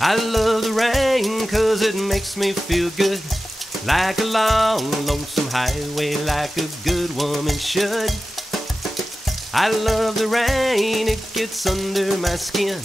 I love the rain cause it makes me feel good. Like a long, lonesome highway, like a good woman should. I love the rain, it gets under my skin.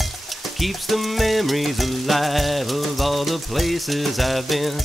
Keeps the memories alive of all the places I've been.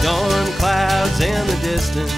Storm clouds in the distance,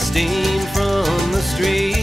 steam from the street.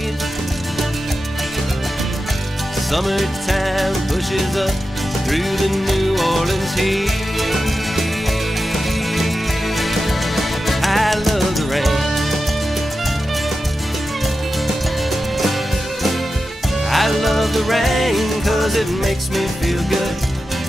Summertime pushes up through the New Orleans heat. I love the rain. I love the rain cause it makes me feel good.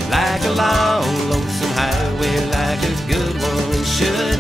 Like a long, lonesome highway, like a good woman should.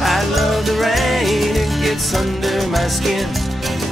I love the rain, it gets under my skin.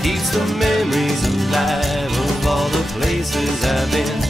Keeps the memories alive of all the places I've been.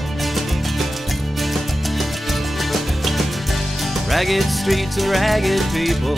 Ragged streets and ragged people.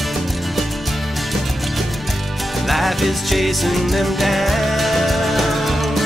Life is chasing them down.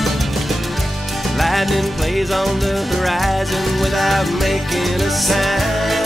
Lightning plays on the horizon without making a sound.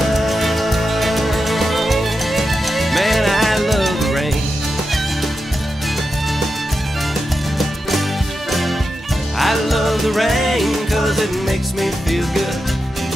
Rain cause it makes me feel good.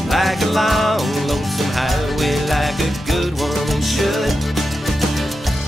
Like a long, lonesome highway, like a good woman should.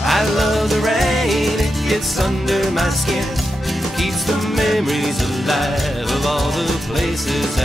I love the rain, it gets under my skin. Keeps the memories alive of all the places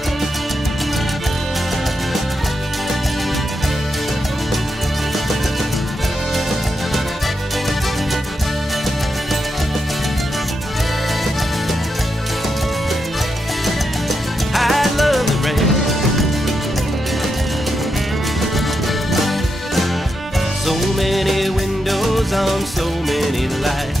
So many windows on so many lights.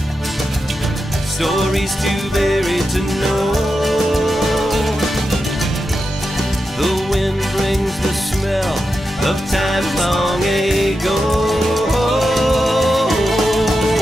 Stories too varied to know. The wind brings the smell of times long ago.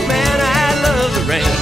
Man, I love the rain.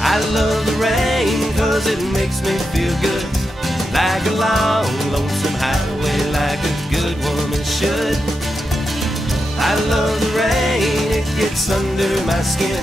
I love the rain cause it makes me feel good. Like a long, lonesome highway, good woman should. I love the rain, it gets under my skin.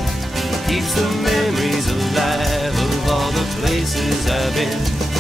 Keeps the memories alive of all the places I've been.